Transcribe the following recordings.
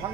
Di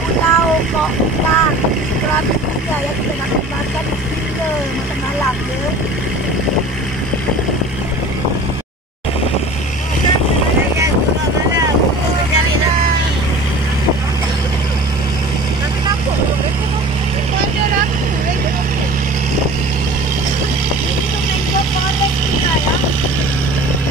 pulau kok. Kan Terapi juga yang kita nak makan Bila makan malam je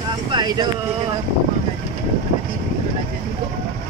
Sampai dah.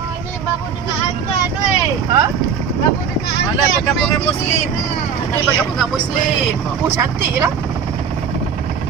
Oh, ini baru dengar azan, weh. Ha? Baru dengar azan. Alah, perkampungan Muslim. Ini perkampungan Muslim. Oh, cantik lah.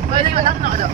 Boleh tengok tak nak tak?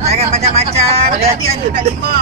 Jangan macam-macam. Tadi hantu kat lima.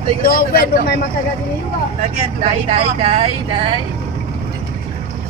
Dua band rumah makan kat sini juga. Tadi hantu kat Dai, lima. dai, dai, dai.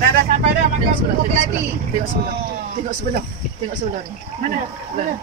Dah dah sampai dah makan Tengok sebelah, bubur tengok sebelah. Tengok sebelah. Tengok sebelah. Tengok sebelah ni. Mana? Sebelah.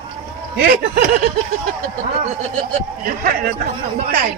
Eh. Jahat dah tak nak hutan.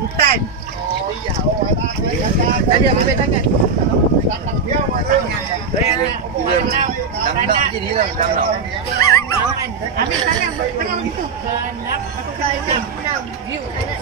Hutan. Tadi apa benda tangan? Dang-dang je ni lah, dang-dang. Ambil tangan, tangan begitu.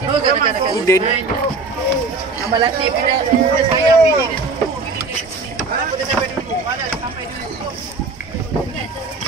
Oh, kadang-kadang. Uden. Abang Latif bila bila sayang dia tunggu bini dia kat sini. Apa dia sampai dulu? Mana sampai dulu?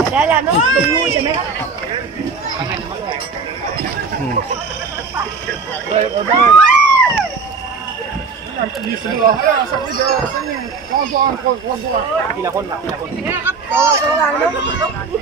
Dalam tu tunggu je mereka. di sebelah lah sampai dia sini kawan-kawan kawan-kawan Seorang-seorang tu.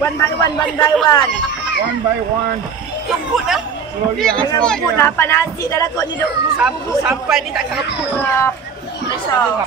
One by one, one by one. one by one Lembut dah. Jangan rebut lah. Apa nasi dah lah kot ni duk. Sampai sampai ni takkan lembut lah. Risau.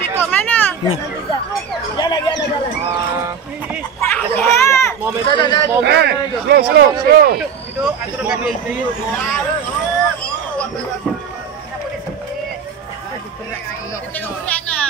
Ikut mana? Jalan, jalan, jalan. eh slow slow slow Duduk, atur kaki.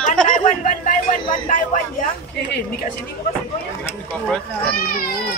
One by one, one by one, one by one ya. Eh, eh, ni kat sini kau rasa goyang. Cari dia.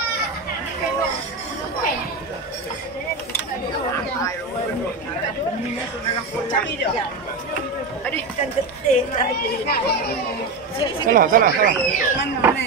Adik ikan getih tadi. salah salah salah Mana ni?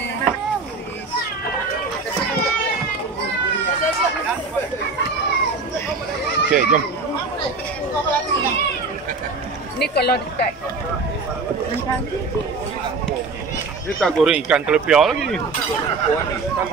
okey jom Ni kalau dekat dia tak goreng ikan telepia lagi ikan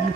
Yo,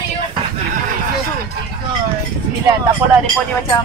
tío. Sembilan. Tak apalah, mereka ni macam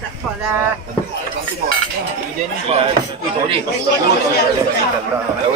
Tak apalah. Tak boleh. Tak boleh. Tak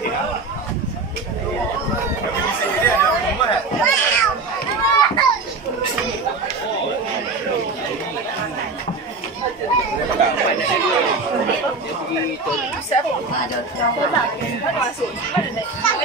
boleh.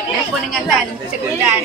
Telefon dengan Lan, Cikgu Lan.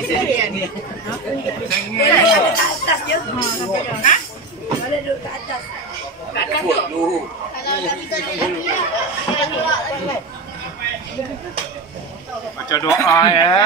Boleh ada kat atas je. Ha? Boleh duduk kat atas. Kuat dulu. baca doa ya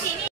sini